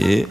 Eh.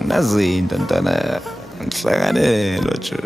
Nazinto ntana ngihlanganelwa nje.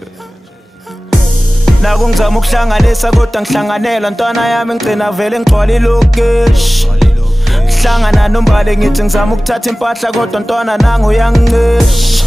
Naku ngizama ukuhlanganisa kodwa ngihlanganela ntwana yami ngigcina vele ngigcwala ilokishi. Ngihlangana nombali ngithi ngizama ukuthatha impahla kodwa ntwana nangu uyangisha.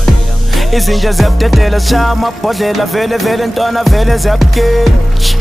Izinja ziyabudedela zishaya amabhodlela vele vele ntwana vele ziyabukentsha.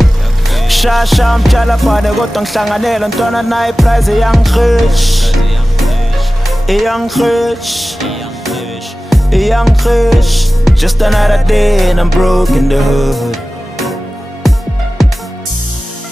Shasha mtshala bhane kodwa ngihlanganela ntwana naye prize eyangihish. Eyangihish. Eyangihish. Just another day and I'm broke in the hood.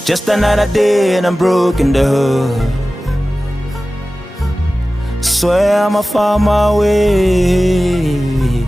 Just another day and I'm broke in the hood. Swear I'ma find my way.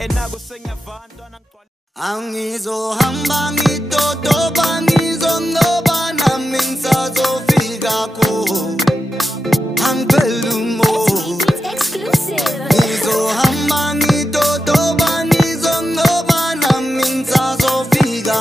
And I go sing a van, ntwana ngigcwala- Angizohamba ngitotoba ngizongoba nami ngisazofika ko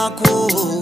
ngisazofika ko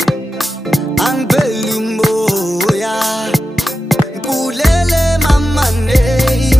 Angipheli umoya Kulele mama nei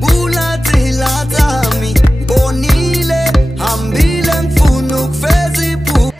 Ulathila Bonile hambile ngifuna ukufeza iphupho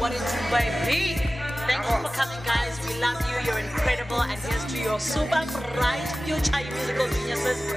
What is it, baby? Thank you for coming, guys. We love you. You're incredible. And here's to your super bright future, musical geniuses.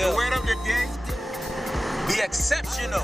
Yeah. The word of the day? Be exceptional.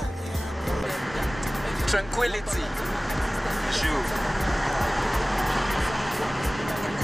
Tranquility. Sure. In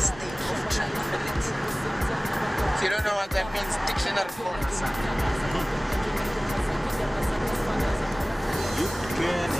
you don't know what that means, dictionary for.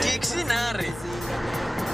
Dictionary.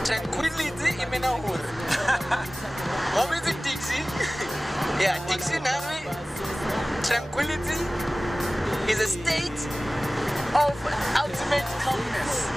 Tranquility imena hore. What means it Dixie? yeah, dictionary. Tranquility is a state of ultimate calmness.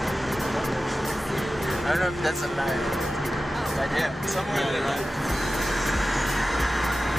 I don't know if that's a lie. But yeah, somewhere in the there.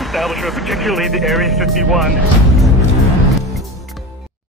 establishment, particularly the Area 51.